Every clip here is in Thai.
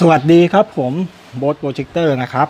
สวัสดีครับผมโบสโปรเจคเตอร์นะครับ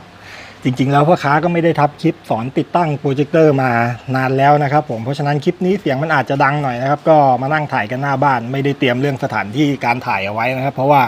จริงๆ แล้วพ่อค้าก็ไม่ได้ทับคลิปสอนติดตั้งโปรเจคเตอร์มานานแล้วนะครับผมเพราะฉะนั้นคลิปนี้เสียงมันอาจจะดังหน่อยนะครับ ก็มานั่งถ่ายกันหน้าบ้าน ไม่ได้เตรียมเรื่องสถานที่การถ่ายเอาไว้นะครับ เพราะว่า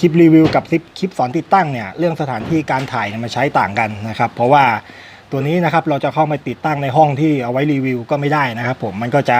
คลิปรีวิวกับคลิปคลิปสอนติดตั้งเนี่ยเรื่องสถานที่การถ่ายเนี่ยมันใช้ต่างกันนะครับ เพราะว่าตัวนี้นะครับเราจะเข้ามาติดตั้งในห้องที่เอาไว้รีวิวก็ไม่ได้นะครับ ผมมันก็จะ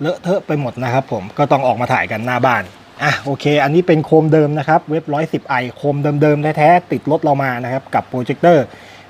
เลอะเทอะไปหมดนะครับ ผมก็ต้องออกมาถ่ายกันหน้าบ้าน อะโอเค อันนี้เป็นโคมเดิมนะครับเว็บ 110i โคมเดิมๆแท้ๆติดรถเรามานะครับกับโปรเจคเตอร์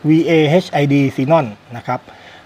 VA HID Xenon นะครับ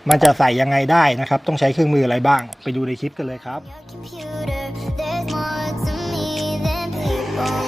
มันจะใส่ยังไงได้นะครับ ต้องใช้เครื่องมืออะไรบ้าง ไปดูในคลิปกันเลยครับ Your computer, there's more to me than people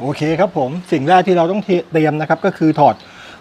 โอเคครับผมสิ่งแรกที่เราต้องเตรียมนะครับก็คือถอด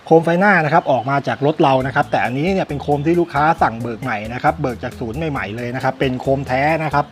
โคมไฟหน้านะครับออกมาจากรถเรานะครับ แต่อันนี้เนี่ยเป็นโคมที่ลูกค้าสั่งเบิกใหม่นะครับ เบิกจากศูนย์ใหม่ๆเลยนะครับ เป็นโคมแท้นะครับ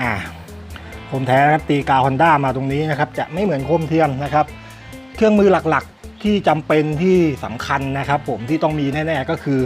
อ่าโคมแท้นะครับตีกาวฮอนด้ามาตรงนี้นะครับ จะไม่เหมือนโคมเทียมนะครับ เครื่องมือหลักๆที่จำเป็นที่สำคัญนะครับ ผมที่ต้องมีแน่ๆก็คือ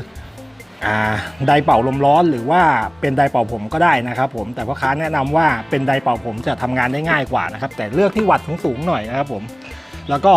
ไดเป่าลมร้อนหรือว่าเป็นไดเป่าผมก็ได้นะครับผมแต่พ่อค้าแนะนำว่าเป็นไดเป่าผมจะทำงานได้ง่ายกว่านะครับแต่เลือกที่วัดสูงๆหน่อยนะครับผมแล้วก็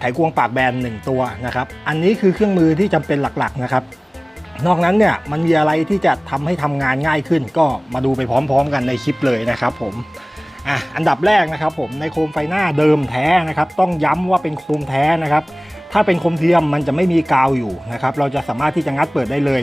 ไขควงปากแบนหนึ่งตัวนะครับอันนี้คือเครื่องมือที่จำเป็นหลักๆนะครับนอกนั้นเนี่ยมันมีอะไรที่จะทำให้ทำงานง่ายขึ้น ก็มาดูไปพร้อมๆกันในคลิปเลยนะครับผมอะอันดับแรกนะครับผมในโคมไฟหน้าเดิมแท้นะครับต้องย้ำว่าเป็นโคมแท้นะครับ ถ้าเป็นโคมเทียมมันจะไม่มีกาวอยู่นะครับ เราจะสามารถที่จะงัดเปิดได้เลย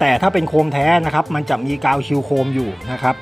แต่ถ้าเป็นโคมแท้นะครับ มันจะมีกาวชิวโคมอยู่นะครับ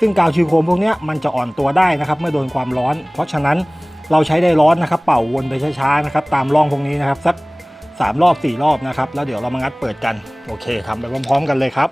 ซึ่งกาวชิวโคมพวกนี้มันจะอ่อนตัวได้นะครับ เมื่อโดนความร้อน เพราะฉะนั้นเราใช้ได้ร้อนนะครับ เป่าวนไปช้าๆนะครับ ตามร่องพวกนี้นะครับสักสามรอบสี่รอบนะครับ แล้วเดี๋ยวเรามางัดเปิดกัน โอเคทำไปพร้อมๆกันเลยครับ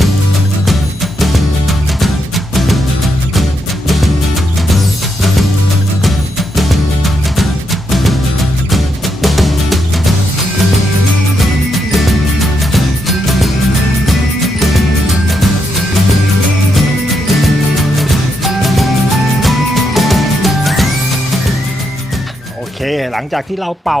ลังจากที่เราเป่า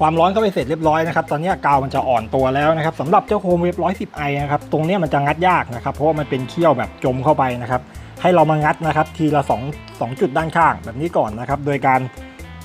ความร้อนเข้าไปเสร็จเรียบร้อยนะครับ ตอนนี้กาวมันจะอ่อนตัวแล้วนะครับสำหรับเจ้าโคมเวฟ110ไอนะครับ ตรงนี้มันจะงัดยากนะครับ เพราะว่ามันเป็นเขี้ยวแบบจมเข้าไปนะครับ ให้เรามางัดนะครับ ทีละ2 2จุดด้านข้างแบบนี้ก่อนนะครับ โดยการ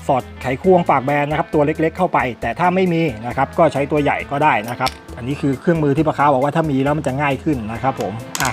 สอดไขควงปากแบนนะครับ ตัวเล็กๆ เข้าไป แต่ถ้าไม่มีนะครับ ก็ใช้ตัวใหญ่ก็ได้นะครับ อันนี้คือเครื่องมือที่ปะค้าบอกว่าถ้ามีแล้วมันจะง่ายขึ้นนะครับ ผมอะ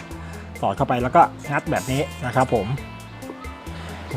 สอดเข้าไปแล้วก็งัดแบบนี้นะครับ ผม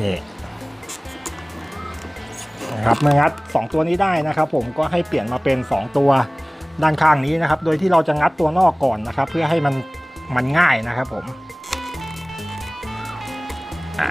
นี่ นะครับเมื่องัด 2 ตัวนี้ได้นะครับ ผมก็ให้เปลี่ยนมาเป็น 2 ตัวด้านข้างนี้นะครับ โดยที่เราจะงัดตัวนอกก่อนนะครับ เพื่อให้มันมันง่ายนะครับผมอะ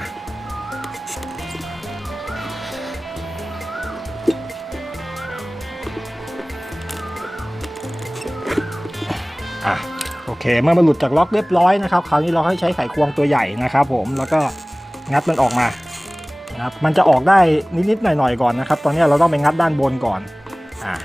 อะโอเค เมื่อมันหลุดจากล็อกเรียบร้อยนะครับ คราวนี้เราให้ใช้ไขควงตัวใหญ่นะครับ ผมแล้วก็งัดมันออกมา นะครับมันจะออกได้นิดๆหน่อยๆก่อนนะครับ ตอนนี้เราต้องไปงัดด้านบนก่อนอะ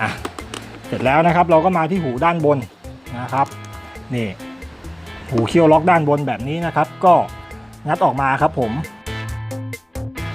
อะเสร็จแล้วนะครับ เราก็มาที่หูด้านบนนะครับนี่หูเคี่ยวล็อกด้านบนแบบนี้นะครับ ก็งัดออกมาครับผม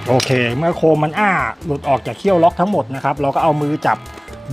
โอเค เมื่อโคมมันอ้าหลุดออกจากเคี่ยวล็อกทั้งหมดนะครับ เราก็เอามือจับ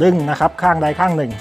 ดึงนะครับ ข้างใดข้างหนึ่ง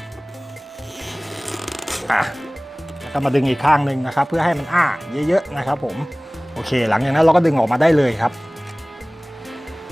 อะแล้วก็มาดึงอีกข้างหนึ่งนะครับ เพื่อให้มันอ้าเยอะๆนะครับผม เค หลังจากนั้นเราก็ดึงออกมาได้เลยครับ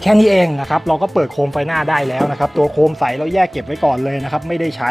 แค่นี้เองนะครับ เราก็เปิดโคมไฟหน้าได้แล้วนะครับ ตัวโคมใสเราแยกเก็บไว้ก่อนเลยนะครับ ไม่ได้ใช้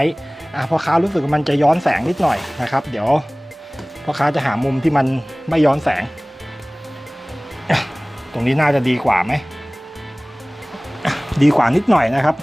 อะพ่อค้ารู้สึกมันจะย้อนแสงนิดหน่อยนะครับ เดี๋ยวพ่อค้าจะหามุมที่มันไม่ย้อนแสง ตรงนี้น่าจะดีกว่าไหม ดีกว่านิดหน่อยนะครับ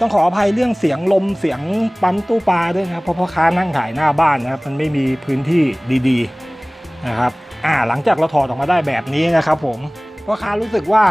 ต้องขออภัยเรื่องเสียงลมเสียงปั๊มตู้ปลาด้วยนะครับ เพราะพ่อค้านั่งขายหน้าบ้านนะครับ มันไม่มีพื้นที่ดี ๆ นะครับ อ่าหลังจากเราถอดออกมาได้แบบนี้นะครับผมพ่อค้ารู้สึกว่า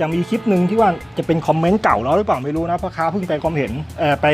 จะมีคลิปหนึ่งที่ว่าจะเป็นคอมเมนต์เก่าแล้วหรือเปล่าไม่รู้นะพ่อค้าเพิ่งไปคอมเห็นเอ่อไป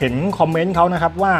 เห็นคอมเมนต์เขานะครับว่า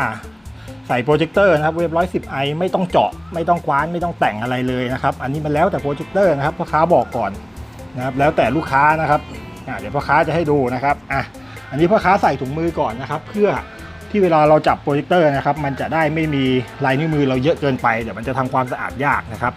ใส่โปรเจคเตอร์นะครับเว็บร้อยสิบไอไม่ต้องเจาะไม่ต้องคว้านไม่ต้องแต่งอะไรเลยนะครับอันนี้มันแล้วแต่โปรเจคเตอร์นะครับพ่อค้าบอกก่อนนะครับแล้วแต่ลูกค้านะครับอ่าเดี๋ยวพ่อค้าจะให้ดูนะครับอะอันนี้พ่อค้าใส่ถุงมือก่อนนะครับ เพื่อ ที่เวลาเราจับโปรเจคเตอร์นะครับ มันจะได้ไม่มีลายนิ้วมือเราเยอะเกินไป เดี๋ยวมันจะทำความสะอาดยากนะครับ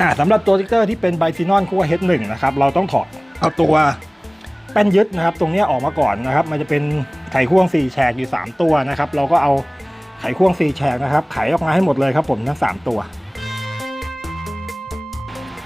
อ่าสำหรับโปรเจคเตอร์ที่เป็นไบซินอนคั่ว H1 นะครับ เราต้องถอดเอาตัวแป้นยึดนะครับ ตรงเนี้ยออกมาก่อนนะครับ มันจะเป็นไขควง4แฉกอยู่ 3 ตัวนะครับ เราก็เอาไขควง4แฉกนะครับ ไขออกมาให้หมดเลยครับผมทั้ง 3 ตัว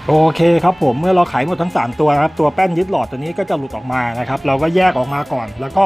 โอเคครับผม เมื่อเราไขหมดทั้ง 3 ตัวนะครับ ตัวแป้นยึดหลอดตัวนี้ก็จะหลุดออกมานะครับ เราก็แยกออกมาก่อน แล้วก็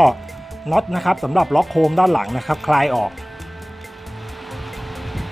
น็อตนะครับสำหรับล็อกโคมด้านหลังนะครับ คลายออก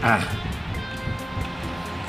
อ่า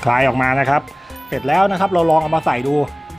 คลายออกมานะครับ เสร็จแล้วนะครับ เราลองเอามาใส่ดู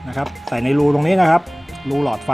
นะครับ ใส่ในรูตรงนี้นะครับ รูหลอดไฟ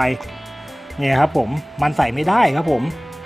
เนี่ยครับผมมันใส่ไม่ได้ครับผม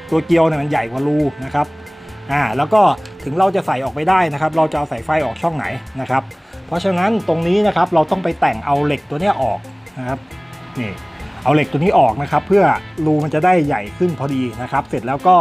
ตัวเกลียวเนี่ยมันใหญ่กว่ารูนะครับอ่าแล้วก็ถึงเราจะใส่ออกไปได้นะครับ เราจะเอาสายไฟออกช่องไหนนะครับ เพราะฉะนั้นตรงนี้นะครับเราต้องไปแต่งเอาเหล็กตัวเนี้ออกนะครับนี่ เอาเหล็กตัวนี้ออกนะครับ เพื่อรูมันจะได้ใหญ่ขึ้นพอดีนะครับ เสร็จแล้วก็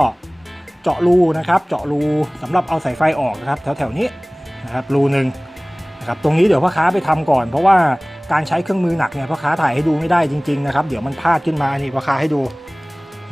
เจาะรูนะครับ เจาะรูสำหรับเอาสายไฟออกนะครับ แถวๆนี้นะครับรูหนึ่งนะครับตรงนี้เดี๋ยวพ่อค้าไปทำก่อน เพราะว่าการใช้เครื่องมือหนักเนี่ยพ่อค้าถ่ายให้ดูไม่ได้จริงๆนะครับ เดี๋ยวมันพลาดขึ้นมานี่พ่อค้าให้ดู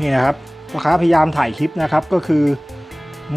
นี่นะครับพ่อค้าพยายามถ่ายคลิปนะครับ ก็คือ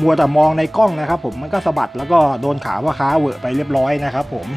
มัวแต่มองในกล้องนะครับ ผมมันก็สะบัดแล้วก็โดนขาพ่อค้าเวอะไปเรียบร้อยนะครับ ผม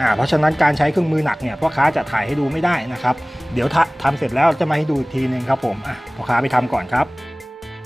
อ่าเพราะฉะนั้นการใช้เครื่องมือหนักเนี่ยพ่อค้าจะถ่ายให้ดูไม่ได้นะครับ เดี๋ยวทะทำเสร็จแล้วจะมาให้ดูอีกทีหนึงครับผมอะพ่อค้าไปทำก่อนครับ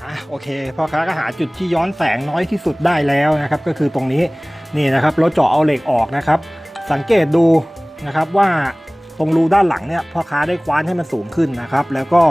อะโอเคพ่อค้าก็หาจุดที่ย้อนแสงน้อยที่สุดได้แล้วนะครับ ก็คือตรงนี้นี่นะครับเราเจาะเอาเหล็กออกนะครับ สังเกตดูนะครับว่าตรงรูด้านหลังเนี่ยพ่อค้าได้คว้านให้มันสูงขึ้นนะครับ แล้วก็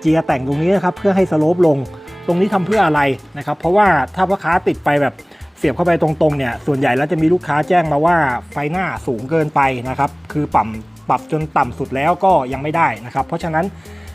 เจียแต่งตรงนี้นะครับเพื่อให้สโลปลงตรงนี้ทำเพื่ออะไรนะครับ เพราะว่าถ้าพ่อค้าติดไปแบบเสียบเข้าไปตรงๆเนี่ยส่วนใหญ่แล้วจะมีลูกค้าแจ้งมาว่าไฟหน้าสูงเกินไปนะครับ คือปรับ ปรับจนต่ำสุดแล้วก็ยังไม่ได้นะครับ เพราะฉะนั้น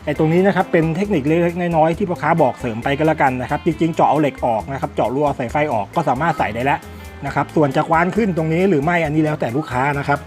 ไอ้ตรงนี้นะครับเป็นเทคนิคเล็กๆน้อยๆที่พ่อค้าบอกเสริมไปก็แล้วกันนะครับ จริงๆเจาะเอาเหล็กออกนะครับ เจาะรูเอาสายไฟออกก็สามารถใส่ได้แล้วนะครับ ส่วนจะคว้านขึ้นตรงนี้หรือไม่อันนี้แล้วแต่ลูกค้านะครับ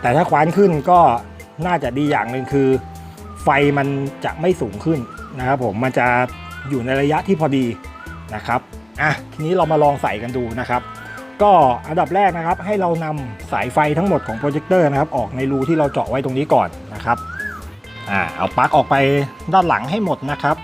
แต่ถ้าคว้านขึ้นก็น่าจะดีอย่างหนึ่งคือ ไฟมันจะไม่สูงขึ้นนะครับ ผมมันจะอยู่ในระยะที่พอดีนะครับอะทีนี้เรามาลองใส่กันดูนะครับ ก็อันดับแรกนะครับให้เรานำสายไฟทั้งหมดของโปรเจคเตอร์นะครับออกในรูที่เราเจาะไว้ตรงนี้ก่อนนะครับอ่าเอาปลั๊กออกไปด้านหลังให้หมดนะครับ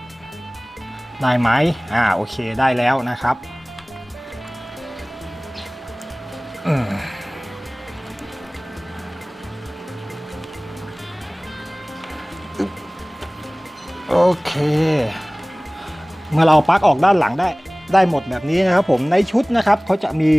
ได้ไหมอ่าโอเคได้แล้วนะครับอโอเค เมื่อเราปลั๊กออกด้านหลังได้ ได้หมดแบบนี้นะครับผมในชุดนะครับเขาจะมี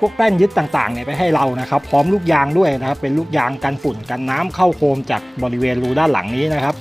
พวกแป้นยึดต่างๆเนี่ยไปให้เรานะครับ พร้อมลูกยางด้วยนะครับ เป็นลูกยางกันฝุ่นกันน้ำเข้าโคมจากบริเวณรูด้านหลังนี้นะครับ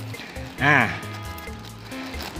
อ่า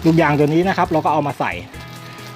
ลูกยางตัวนี้นะครับ เราก็เอามาใส่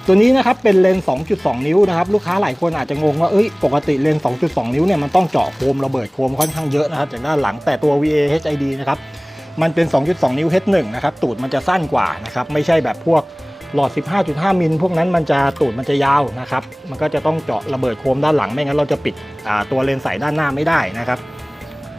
ตัวนี้นะครับเป็นเลนส์2.2 นิ้วนะครับ ลูกค้าหลายคนอาจจะงงว่าเอ้ยปกติเลนส์2.2 นิ้วเนี่ยมันต้องเจาะโคมระเบิดโคมค่อนข้างเยอะนะครับจากด้านหลังแต่ตัว VA HID นะครับมันเป็น 2.2 นิ้ว H1 นะครับตูดมันจะสั้นกว่านะครับไม่ใช่แบบพวก หลอด 15.5 มิลพวกนั้นมันจะตูดมันจะยาวนะครับ มันก็จะต้องเจาะระเบิดโคมด้านหลัง ไม่งั้นเราจะปิดตัวเลนส์ใสด้านหน้าไม่ได้นะครับ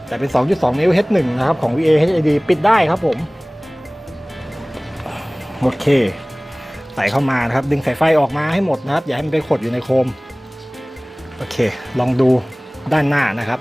แต่เป็น 2.2 นิ้ว H1 นะครับของ VA HID ปิดได้ครับผม โอเค ใส่เข้ามานะครับ ดึงสายไฟออกมาให้หมดนะครับ อย่าให้มันไปขดอยู่ในโคม โอเค ลองดูด้านหน้านะครับ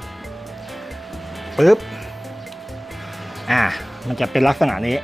ปึ๊บ อ่า มันจะเป็นลักษณะนี้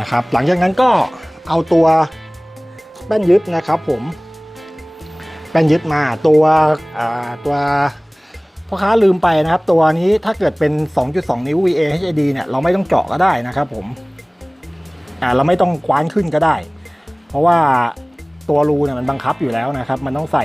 นะครับ หลังจากนั้นก็ เอาตัวแป้นยึดนะครับผมแป้นยึดมาตัวตัวพ่อค้าลืมไปนะครับ ตัวนี้ถ้าเกิดเป็น 2.2 นิ้ว VA HID เนี่ยเราไม่ต้องเจาะก็ได้นะครับผมเราไม่ต้องคว้านขึ้นก็ได้ เพราะว่าตัวรูเนี่ยมันบังคับอยู่แล้วนะครับ มันต้องใส่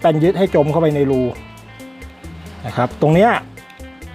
แป้นยึดให้จมเข้าไปในรูนะครับ ตรงเนี้ย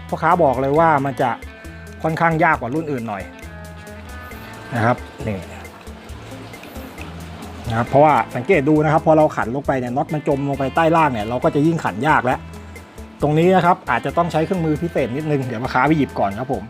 พ่อค้าบอกเลยว่ามันจะค่อนข้างยากกว่ารุ่นอื่นหน่อยนะครับนี่ นะครับเพราะว่าสังเกตดูนะครับ พอเราขันลงไปเนี่ยน็อตมันจมลงไปใต้ล่างเนี่ยเราก็จะยิ่งขันยากแล้ว ตรงนี้นะครับอาจจะต้องใช้เครื่องมือพิเศษนิดนึงเดี๋ยวพ่อค้าไปหยิบก่อนครับผม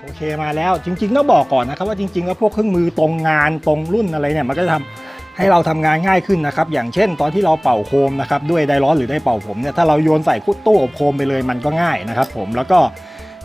โอเคมาแล้วจริงๆต้องบอกก่อนนะครับว่าจริงๆแล้วพวกเครื่องมือตรงงานตรงรุ่นอะไรเนี่ยมันก็จะทำให้เราทำงานง่ายขึ้นนะครับอย่างเช่น ตอนที่เราเป่าโคมนะครับด้วยไดร้อนหรือไดเป่าผมเนี่ยถ้าเราโยนใส่คุดตู้อบโคมไปเลยมันก็ง่ายนะครับผมแล้วก็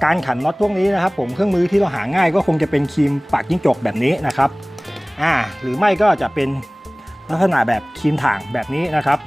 การขันน็อตพวกนี้นะครับผมเครื่องมือที่เราหาง่ายก็คงจะเป็นครีมปากจิ้งจกแบบนี้นะครับ อ่าหรือไม่ก็จะเป็นลักษณะแบบครีมถ่างแบบนี้นะครับ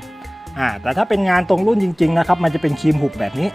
อ่าแต่ถ้าเป็นงานตรงรุ่นจริงๆนะครับมันจะเป็นครีมหุบแบบนี้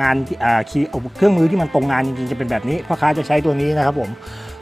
งานอ่าคีเครื่องมือที่มันตรงงานจริงๆจะเป็นแบบนี้พ่อค้าจะใช้ตัวนี้นะครับผม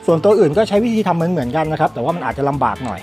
ส่วนตัวอื่นก็ใช้วิธีทำเหมือนเหมือนๆกันนะครับ แต่ว่ามันอาจจะลำบากหน่อย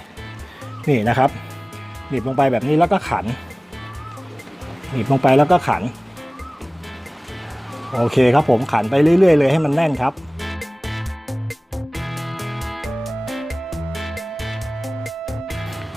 นี่นะครับหนีบลงไปแบบนี้แล้วก็ขันหนีบลงไปแล้วก็ขัน โอเคครับผมขันไปเรื่อยๆเลยให้มันแน่นครับ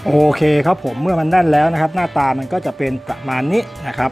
โอเคครับผมเมื่อมันแน่นแล้วนะครับ หน้าตามันก็จะเป็นประมาณนี้นะครับ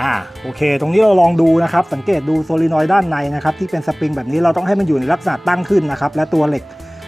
อ่าโอเค ตรงนี้เราลองดูนะครับ สังเกตดูโซลินอยด้านในนะครับที่เป็นสปริงแบบนี้เราต้องให้มันอยู่ในลักษณะตั้งขึ้นนะครับ และตัวเหล็ก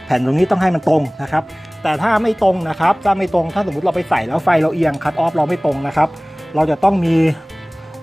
แผ่นตรงนี้ต้องให้มันตรงนะครับ แต่ถ้าไม่ตรงนะครับถ้าไม่ตรงถ้าสมมติเราไปใส่แล้วไฟเราเอียงคัตออฟเราไม่ตรงนะครับ เราจะต้องมี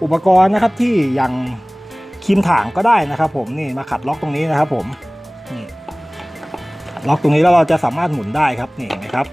อุปกรณ์นะครับที่อย่างครีมถ่างก็ได้นะครับ ผมนี่มาขัดล็อกตรงนี้นะครับ ผมนี่ล็อกตรงนี้แล้วเราจะสามารถหมุนได้ครับนี่นไหมครับ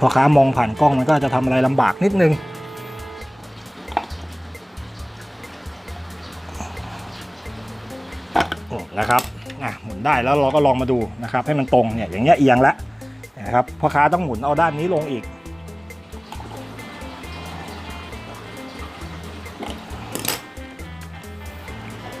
พอค้ามองผ่านกล้องมันก็จะทำอะไรลำบากนิดนึง นะครับอะหมุนได้แล้วเราก็ลองมาดูนะครับ ให้มันตรงเนี่ยอย่างเงี้ยเอียงแล้วนะครับพ่อค้าต้องหมุนเอาด้านนี้ลงอีก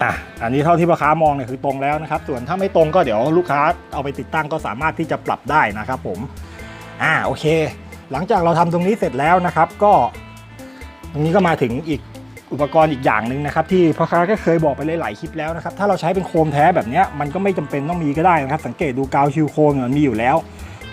อะอันนี้เท่าที่พ่อค้ามองเนี่ยคือตรงแล้วนะครับ ส่วนถ้าไม่ตรงก็เดี๋ยวลูกค้าเอาไปติดตั้งก็สามารถที่จะปรับได้นะครับผม อ่าโอเค หลังจากเราทำตรงนี้เสร็จแล้วนะครับ ก็ ตรงนี้ก็มาถึงอีกอุปกรณ์อีกอย่างหนึ่งนะครับ ที่พ่อค้าก็เคยบอกไปหลายๆคลิปแล้วนะครับ ถ้าเราใช้เป็นโคมแท้แบบนี้มันก็ไม่จำเป็นต้องมีก็ได้นะครับ สังเกตดูกาวชิวโคมมันมีอยู่แล้ว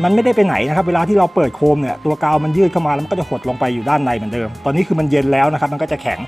มันไม่ได้ไปไหนนะครับ เวลาที่เราเปิดโคมเนี่ยตัวกาวมันยืดเข้ามาแล้วมันก็จะหดลงไปอยู่ด้านในเหมือนเดิม ตอนนี้คือมันเย็นแล้วนะครับ มันก็จะแข็ง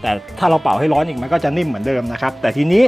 แต่ถ้าเราเป่าให้ร้อนอีกมันก็จะนิ่มเหมือนเดิมนะครับ แต่ทีนี้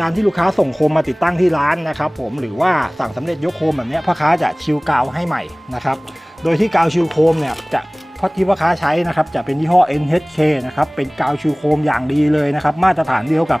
การที่ลูกค้าส่งโคมมาติดตั้งที่ร้านนะครับผมหรือว่าสั่งสำเร็จยกโคมแบบนี้พ่อค้าจะชิวกาวให้ใหม่นะครับโดยที่กาวชิวโคมเนี่ยจะเพราะที่พ่อค้าใช้นะครับจะเป็นยี่ห้อ NHK นะครับเป็นกาวชิวโคมอย่างดีเลยนะครับ มาตรฐานเดียวกับ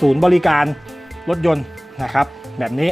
ศูนย์บริการรถยนต์นะครับ แบบนี้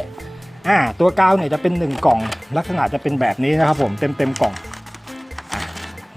อ่าตัวกาวเนี่ยจะเป็น 1 กล่อง ลักษณะจะเป็นแบบนี้นะครับ ผมเต็มเต็มกล่องอ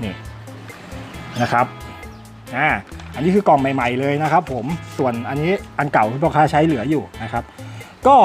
นี่นะครับอ่า อันนี้คือกล่องใหม่ ๆเลยนะครับ ผมส่วนอันนี้อันเก่าที่พ่อค้าใช้เหลืออยู่นะครับ ก็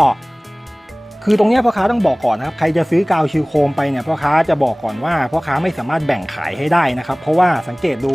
คือตรงนี้พ่อค้าต้องบอกก่อนนะครับใครจะซื้อกาวชิวโคมไปเนี่ยพ่อค้าจะบอกก่อนว่าพ่อค้าไม่สามารถแบ่งขายให้ได้นะครับ เพราะว่าสังเกตดู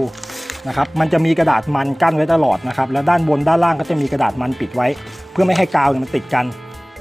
นะครับมันจะมีกระดาษมันกั้นไว้ตลอดนะครับแล้วด้านบนด้านล่างก็จะมีกระดาษมันปิดไว้ เพื่อไม่ให้กาวเนี่ยมันติดกัน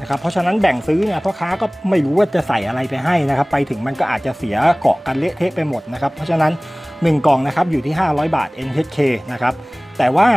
นะครับเพราะฉะนั้นแบ่งซื้อเนี่ยพ่อค้าก็ไม่รู้ว่าจะใส่อะไรไปให้นะครับ ไปถึงมันก็อาจจะเสียเกาะกันเละเทะไปหมดนะครับ เพราะฉะนั้น 1 กล่องนะครับอยู่ที่ 500 บาท NHK นะครับแต่ว่า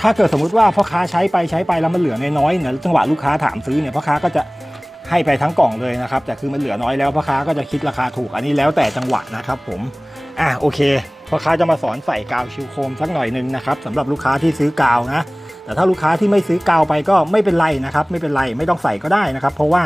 ถ้าเกิดสมมุติว่าพ่อค้าใช้ไปใช้ไปแล้วมันเหลือน้อยๆเนี่ยจังหวะลูกค้าถามซื้อเนี่ยพ่อค้าก็จะให้ไปทั้งกล่องเลยนะครับ แต่คือมันเหลือน้อยแล้วพ่อค้าก็จะคิดราคาถูกอันนี้แล้วแต่จังหวะนะครับผมอะโอเคพ่อค้าจะมาสอนใส่กาวชิวโคมสักหน่อยหนึงนะครับสำหรับลูกค้าที่ซื้อกาวนะแต่ถ้าลูกค้าที่ไม่ซื้อกาวไปก็ไม่เป็นไรนะครับ ไม่เป็นไรไม่ต้องใส่ก็ได้นะครับ เพราะว่า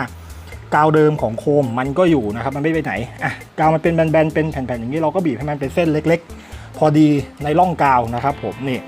กาวเดิมของโคมมันก็อยู่นะครับมันไม่ไปไหนอะกาวมันเป็นแบนๆเป็นแผ่นๆอย่างนี้เราก็บีบให้มันเป็นเส้นเล็ก ๆ พอดีในร่องกาวนะครับ ผมนี่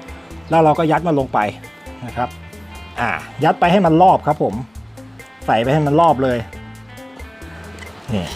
แล้วเราก็ยัดมันลงไปนะครับอ่ายัดไปให้มันรอบครับ ผมใส่ไปให้มันรอบเลยนี่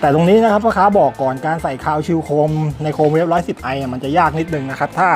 แต่ตรงนี้นะครับพ่อค้าบอกก่อนการใส่คาวชิวโคมในโคมเวฟร้อยสิบไอมันจะยากนิดนึงนะครับ ถ้า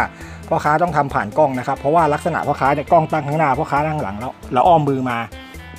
พ่อค้าต้องทำผ่านกล้องนะครับ เพราะว่าลักษณะพ่อค้าเนี่ยกล้องตั้งข้างหน้าพ่อค้านั่งหลังแล้วแล้วอ้อมมือมา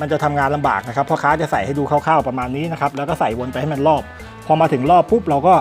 มันจะทำงานลำบากนะครับพ่อค้าจะใส่ให้ดูคร่าวๆประมาณนี้นะครับแล้วก็ใส่วนไปให้มันรอบ พอมาถึงรอบปุ๊บเราก็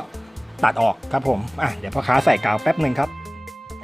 ตัดออกครับผมอะเดี๋ยวพ่อค้าใส่กาวแป๊บหนึ่งครับ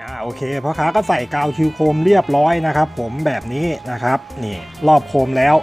อ่าโอเคพ่อค้าก็ใส่กาวคิวโคมเรียบร้อยนะครับ ผมแบบนี้นะครับนี่รอบโคมแล้ว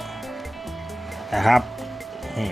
นะครับนี่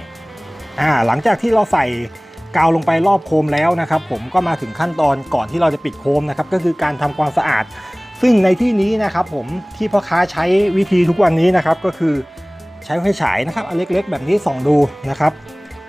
อ่าหลังจากที่เราใส่กาวลงไปรอบโคมแล้วนะครับ ผมก็มาถึงขั้นตอนก่อนที่เราจะปิดโคมนะครับก็คือการทำความสะอาด ซึ่งในที่นี้นะครับผมที่พ่อค้าใช้วิธีทุกวันนี้นะครับก็คือใช้ไฟฉายนะครับอันเล็กๆ แบบนี้ส่องดูนะครับ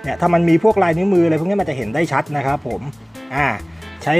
เนี่ยถ้ามันมีพวกลายนิ้วมืออะไรพวกนี้มันจะเห็นได้ชัดนะครับผมอ่าใช้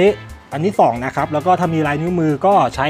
อันที่2นะครับแล้วก็ถ้ามีลายนิ้วมือก็ใช้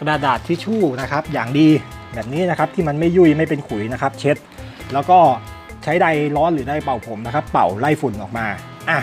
กระดาษทิชชู่นะครับอย่างดีแบบนี้นะครับที่มันไม่ยุ่ยไม่เป็นขุยนะครับ เช็ด แล้วก็ใช้ไดร้อนหรือไดเป่าผมนะครับ เป่าไล่ฝุ่นออกมาอะ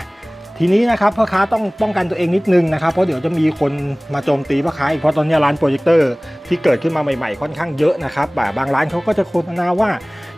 ทีนี้นะครับพ่อค้าต้องป้องกันตัวเองนิดนึงนะครับเพราะเดี๋ยวจะมีคนมาโจมตีพ่อค้าอีกเพราะตอนนี้ร้านโปรเจคเตอร์ที่เกิดขึ้นมาใหม่ๆค่อนข้างเยอะนะครับบบางร้านเขาก็จะโฆษณาว่า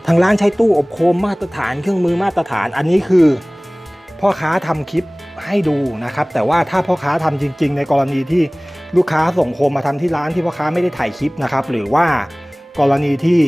ทางร้านใช้ตู้อบโคมมาตรฐานเครื่องมือมาตรฐาน อันนี้คือ พ่อค้าทำคลิปให้ดูนะครับ แต่ว่าถ้าพ่อค้าทำจริง ๆ ในกรณีที่ลูกค้าส่งโคมมาทำที่ร้านที่พ่อค้าไม่ได้ถ่ายคลิปนะครับหรือว่ากรณีที่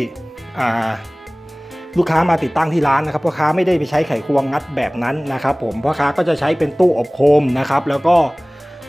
อ่า ลูกค้ามาติดตั้งที่ร้านนะครับพ่อค้าไม่ได้ไปใช้ไขควงงัดแบบนั้นนะครับผมพ่อค้าก็จะใช้เป็นตู้อบโคมนะครับ แล้วก็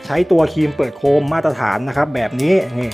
ใช้ตัวครีมเปิดโคมมาตรฐานนะครับ แบบนี้นี่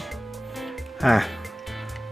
อะ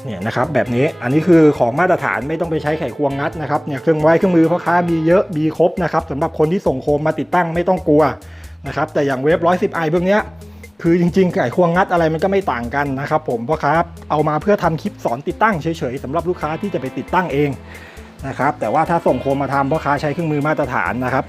เนี่ยนะครับแบบนี้อันนี้คือของมาตรฐานไม่ต้องไปใช้ไขควงงัดนะครับเนี่ยเครื่องไม้เครื่องมือพ่อค้ามีเยอะมีครบนะครับสำหรับคนที่ส่งโคมมาติดตั้งไม่ต้องกลัวนะครับแต่อย่างเวฟร้อยสิบไอพวกเนี้ยคือจริงๆไก่ควงงัดอะไรมันก็ไม่ต่างกันนะครับผมเพราะครับเอามาเพื่อทำคลิปสอนติดตั้งเฉยๆสำหรับลูกค้าที่จะไปติดตั้งเอง นะครับ แต่ว่าถ้าส่งโคมมาทำพ่อค้าใช้เครื่องมือมาตรฐานนะครับ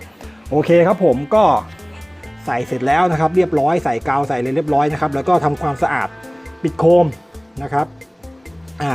โอเคครับผมก็ใส่เสร็จแล้วนะครับ เรียบร้อยใส่กาวใส่เลยเรียบร้อยนะครับ แล้วก็ทำความสะอาดปิดโคมนะครับอะ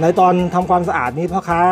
ในตอนทำความสะอาดนี้พ่อค้า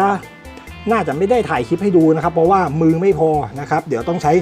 น่าจะไม่ได้ถ่ายคลิปให้ดูนะครับ เพราะว่ามือไม่พอนะครับ เดี๋ยวต้องใช้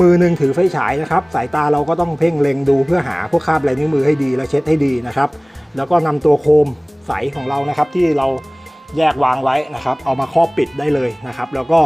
มือหนึ่งถือไฟฉายนะครับ สายตาเราก็ต้องเพ่งเล็งดูเพื่อหาพวกคราบลายนิ้วมือให้ดีและเช็ดให้ดีนะครับ แล้วก็นำตัวโคมใสของเรานะครับที่เรา แยกวางไว้นะครับ เอามาครอบปิดได้เลยนะครับ แล้วก็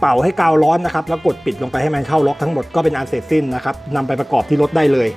เป่าให้กาวร้อนนะครับ แล้วกดปิดลงไปให้มันเข้าล็อกทั้งหมดก็เป็นอันเสร็จสิ้นนะครับนำไปประกอบที่รถได้เลย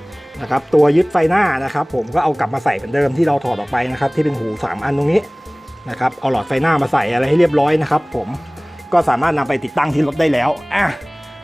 นะครับ ตัวยึดไฟหน้านะครับ ผมก็เอากลับมาใส่เหมือนเดิมที่เราถอดออกไปนะครับ ที่เป็นหูสามอันตรงนี้นะครับ เอาหลอดไฟหน้ามาใส่อะไรให้เรียบร้อยนะครับ ผมก็สามารถนำไปติดตั้งที่รถได้แล้วอะ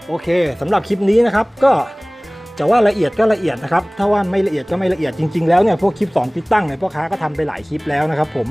โอเคสำหรับคลิปนี้นะครับก็จะว่าละเอียดก็ละเอียดนะครับ ถ้าว่าไม่ละเอียดก็ไม่ละเอียดจริงๆแล้วเนี่ยพวกคลิปสอนติดตั้งเนี่ยพ่อค้าก็ทำไปหลายคลิปแล้วนะครับ ผม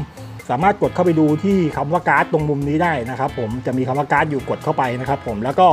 สามารถกดเข้าไปดูที่คำว่าการ์ดตรงมุมนี้ได้นะครับผมจะมีคำว่าการ์ดอยู่กดเข้าไปนะครับผมแล้วก็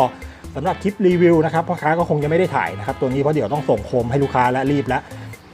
สำหรับคลิปรีวิวนะครับพ่อค้าก็คงจะไม่ได้ถ่ายนะครับตัวนี้เพราะเดี๋ยวต้องส่งโคมให้ลูกค้าและรีบแล้ว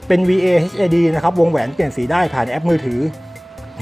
เป็น VA HAD นะครับวงแหวนเปลี่ยนสีได้ผ่านแอปมือถือ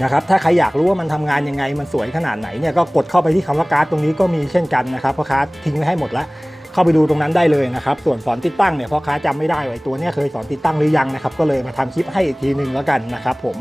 นะครับถ้าใครอยากรู้ว่ามันทำงานยังไงมันสวยขนาดไหนเนี่ยก็กดเข้าไปที่คำว่าการ์ดตรงนี้ก็มีเช่นกันนะครับพ่อค้าทิ้งไว้ให้หมดแล้วเข้าไปดูตรงนั้นได้เลยนะครับ ส่วนสอนติดตั้งเนี่ยพ่อค้าจำไม่ได้ไอ้ตัวนี้เคยสอนติดตั้งหรือยังนะครับ ก็เลยมาทำคลิปให้อีกทีหนึ่งแล้วกันนะครับผม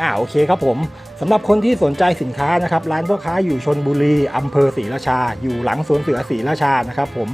อ่าโอเคครับผมสำหรับคนที่สนใจสินค้านะครับร้านพ่อค้าอยู่ชนบุรีอำเภอศรีราชา อยู่หลังสวนเสือศรีราชานะครับผม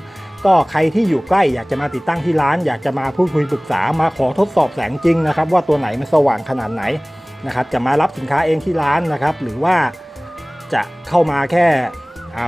ก็ใครที่อยู่ใกล้อยากจะมาติดตั้งที่ร้าน อยากจะมาพูดคุยปรึกษามาขอทดสอบแสงจริงนะครับว่าตัวไหนมันสว่างขนาดไหนนะครับจะมารับสินค้าเองที่ร้านนะครับหรือว่าจะเข้ามาแค่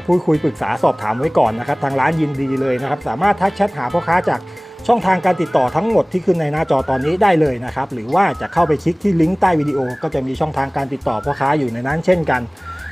พูดคุยปรึกษาสอบถามไว้ก่อนนะครับทางร้านยินดีเลยนะครับสามารถทักแชทหาพ่อค้าจาก ช่องทางการติดต่อทั้งหมดที่ขึ้นในหน้าจอตอนนี้ได้เลยนะครับ หรือว่าจะเข้าไปคลิกที่ลิงก์ใต้วิดีโอ ก็จะมีช่องทางการติดต่อพ่อค้าอยู่ในนั้นเช่นกัน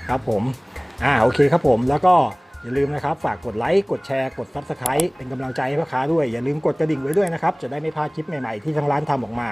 ครับผมอ่าโอเคครับผมแล้วก็อย่าลืมนะครับ ฝากกดไลค์กดแชร์กด Subscribe เป็นกำลังใจให้พ่อค้าด้วย อย่าลืมกดกระดิ่งไว้ด้วยนะครับ จะได้ไม่พลาดคลิปใหม่ๆที่ทางร้านทำออกมา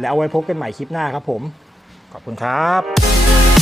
แล้วเอาไว้พบกันใหม่คลิปหน้าครับผม ขอบคุณครับ